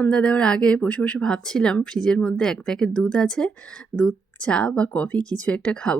সন্ধ্যা দেওয়ার আগে বসে বসে ভাবছিলাম ফ্রিজের মধ্যে এক প্যাকেট দুধ আছে। দুধ চা বা কফি কিছু একটা খাব।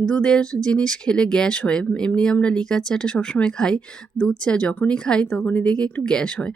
দুধের জিনিস খেলে গ্যাস হয়। এমনি আমরা লিকার চাটা সবসময় খাই। দুধ চা যখনই খাই তখনই দেখি একটু গ্যাস হয়।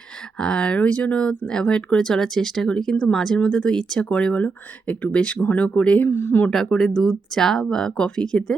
আর ওই জন্য অ্যাভয়েড করে চলার চেষ্টা করি। কিন্তু মাঝের মধ্যে তো ইচ্ছা করে বলো? একটু বেশ ঘন করে, মোটা করে দুধ, চা বা কফি খেতে।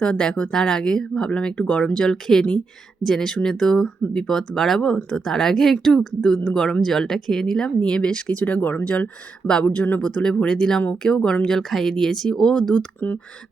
তো দেখো, তার আগে ভাবলাম একটু গরম জল খেয়ে নিই। জেনে শুনে তো বিপদ বাড়াবো। তো তার আগে একটু দুধ, গরম জলটা খেয়ে নিলাম। নিয়ে বেশ কিছুটা গরম জল বাবুর জন্য বোতলে ভরে দিলাম। ওকেও গরম জল খাইয়ে দিয়েছি। ও দুধ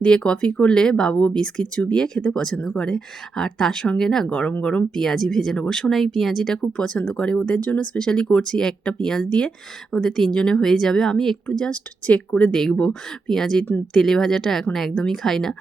দিয়ে কফি করলে বাবু বিস্কিট চুবিয়ে খেতে পছন্দ করে। আর তার সঙ্গে না গরম গরম পেঁয়াজি ভেজে নেব। সোনাই পেঁয়াজিটা খুব পছন্দ করে। ওদের জন্য স্পেশালি করছি একটা পেঁয়াজ দিয়ে। ওদের তিনজনে হয়ে যাবে। আমি একটু জাস্ট চেক করে দেখব। পেঁয়াজি তেলে ভাজাটা এখন একদমই খাই না।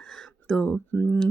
তো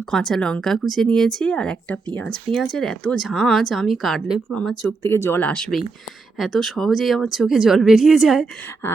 কাঁচা লঙ্কা কুচে নিয়েছি আর একটা পেঁয়াজ। পেঁয়াজের এত ঝাঁঝ আমি কাটলে আমার চোখ থেকে জল আসবেই। এত সহজেই আমার চোখে জল বেরিয়ে যায়।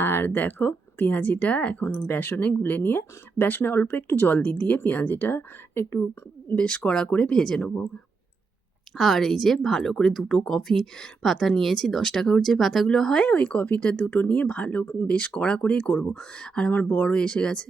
আর দেখো পেঁয়াজিটা এখন বেসনে গুলে নিয়ে, বেসনে অল্প একটু জল দিয়ে দিয়ে পেঁয়াজিটা একটু বেশ কড়া করে ভেজে নেব আর এই যে ভালো করে দুটো কফি পাতা নিয়েছি, দশ টাকার যে পাতাগুলো হয়, ওই কফিটা দুটো নিয়ে ভালো বেশ কড়া করেই করব। আর আমার বড় এসে গেছে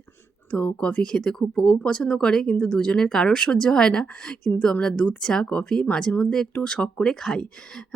তো কফি খেতে খুব ও পছন্দ করে, কিন্তু দুজনের কারোর সহ্য হয় না। কিন্তু আমরা দুধ, চা, কফি মাঝে মধ্যে একটু শখ করে খাই।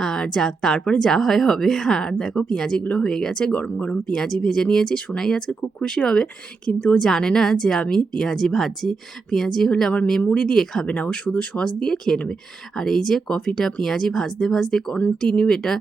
আর যা, তারপরে যা হয় হবে। আর দেখো পেঁয়াজিগুলো হয়ে গেছে, গরম গরম পেঁয়াজি ভেজে নিয়েছি। সোনাই আজকে খুব খুশি হবে, কিন্তু ও জানে না যে আমি পেঁয়াজি ভাজছি পেঁয়াজি হলে আমার মেমুরি দিয়ে খাবে না, ও শুধু সস দিয়ে খেয়ে নেবে। আর এই যে কফিটা পেঁয়াজি ভাজতে ভাজতে কন্টিনিউ এটা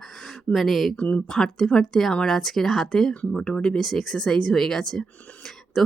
মানে ফাটতে ফাটতে আমার আজকের হাতে মোটামুটি বেশ এক্সারসাইজ হয়ে গেছে। তো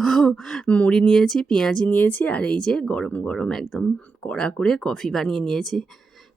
মুড়ি নিয়েছি, পেঁয়াজি নিয়েছি আর এই যে গরম গরম একদম কড়া করে কফি বানিয়ে নিয়েছি।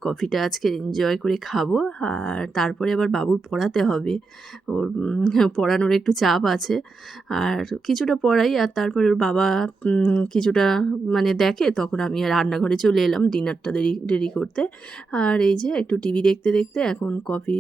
কফিটা আজকে এনজয় করে খাব। আর তারপরে আবার বাবুর পড়াতে হবে। ওর পড়ানোর একটু চাপ আছে। আর কিছুটা পড়াই আর তারপরে ওর বাবা কিছুটা মানে দেখে তখন আমি আর রান্নাঘরে চলে এলাম ডিনারটা দেরি দেরি করতে। আর এই যে একটু টিভি দেখতে দেখতে এখন কফি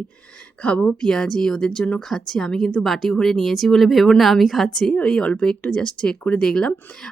খাব, পেঁয়াজি ওদের জন্য খাচ্ছি। আমি কিন্তু বাটি ভরে নিয়েছি বলে ভেবো না আমি খাচ্ছি। ওই অল্প একটু জাস্ট চেক করে দেখলাম।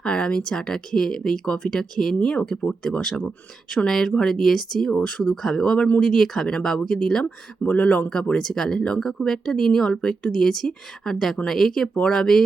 আর আমি চাটা খেয়ে, এই কফিটা খেয়ে নিয়ে ওকে পড়তে বসাবো। সোনাইয়ের ঘরে দিয়ে এসেছি। ও শুধু খাবে। ও আবার মুড়ি দিয়ে খাবে না। বাবুকে দিলাম, বলল, লঙ্কা পড়েছে কালে। লঙ্কা খুব একটা দিইনি, অল্প একটু দিয়েছি। আর দেখো না, একে পড়াবে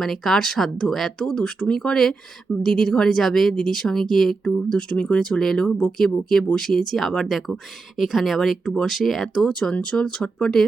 মানে কার সাধ্য? এত দুষ্টুমি করে, দিদির ঘরে যাবে, দিদির সঙ্গে গিয়ে একটু দুষ্টুমি করে চলে এলো। বকে বকে বসিয়েছি। আবার দেখো, এখানে আবার একটু বসে। এত চঞ্চল ছটপটে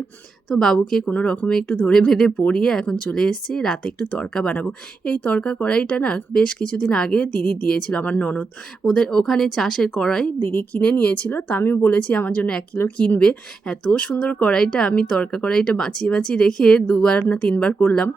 তো বাবুকে কোনো রকমে একটু ধরে বেঁধে পড়িয়ে এখন চলে এসেছি, রাতে একটু তরকা বানাবো। এই তরকা কড়াইটা না বেশ কিছুদিন আগে দিদি দিয়েছিল আমার ননদ। ওদের ওখানে চাষের কড়াই দিদি কিনে নিয়েছিল, তা আমি বলেছি আমার জন্য এক কিলো কিনবে। এত সুন্দর কড়াইটা, আমি তরকা কড়াইটা বাঁচিয়ে বাঁচিয়ে রেখে দুবার না তিনবার করলাম।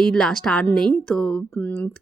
এই লাস্ট আর নেই, তো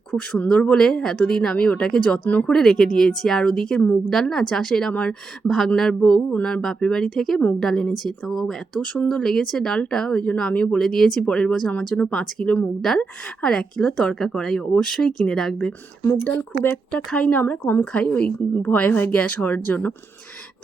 খুব সুন্দর বলে এতদিন আমি ওটাকে যত্ন করে রেখে দিয়েছি। আর ওদিকে মুগ ডাল না চাষের আমার ভাগনার বউ, ওনার বাপের বাড়ি থেকে মুগ ডাল এনেছে। তো এত সুন্দর লেগেছে ডালটা, ওই জন্য আমিও বলে দিয়েছি পরের বছর আমার জন্য পাঁচ কিলো মুগ ডাল আর এক কিলো তরকা কড়াই অবশ্যই কিনে রাখবে। মুগ ডাল খুব একটা খাই না, আমরা কম খাই, ওই ভয় হয় গ্যাস হওয়ার জন্য।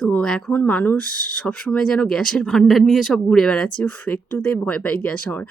তো এখন মানুষ সবসময় যেন গ্যাসের ভাণ্ডার নিয়ে সব ঘুরে বেড়াচ্ছে, উফ, একটুতেই ভয় পাই গ্যাস হওয়ার।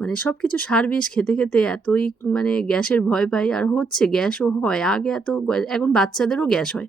মানে সব কিছু সার বিষ খেতে খেতে এতই মানে গ্যাসের ভয় পাই, আর হচ্ছে গ্যাসও হয়, আগে এত এখন বাচ্চাদেরও গ্যাস হয়।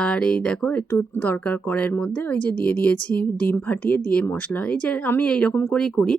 আর এই দেখো, একটু দরকার কড়াইয়ের মধ্যে ওই যে দিয়ে দিয়েছি, ডিম ফাটিয়ে দিয়ে মশলা, এই যে আমি এই রকম করেই করি।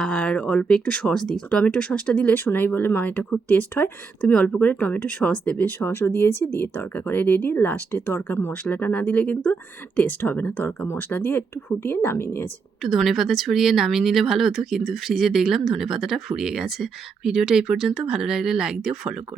আর অল্প একটু সস দিই। টমেটো সসটা দিলে সোনাই বলে, মা, এটা খুব টেস্ট হয়। তুমি অল্প করে টমেটো সস দেবে। সসও দিয়েছি, দিয়ে তরকা করে রেডি। লাস্টে তরকা মশলাটা না দিলে কিন্তু টেস্ট হবে না। তরকা মশলা দিয়ে একটু ফুটিয়ে নামিয়ে নিয়েছি। একটু ধনে পাতা ছড়িয়ে নামিয়ে নিলে ভালো হতো, কিন্তু ফ্রিজে দেখলাম ধনে পাতাটা ফুরিয়ে গেছে। ভিডিওটা এই পর্যন্ত। ভালো লাগলে লাইক দিও, ফলো করো।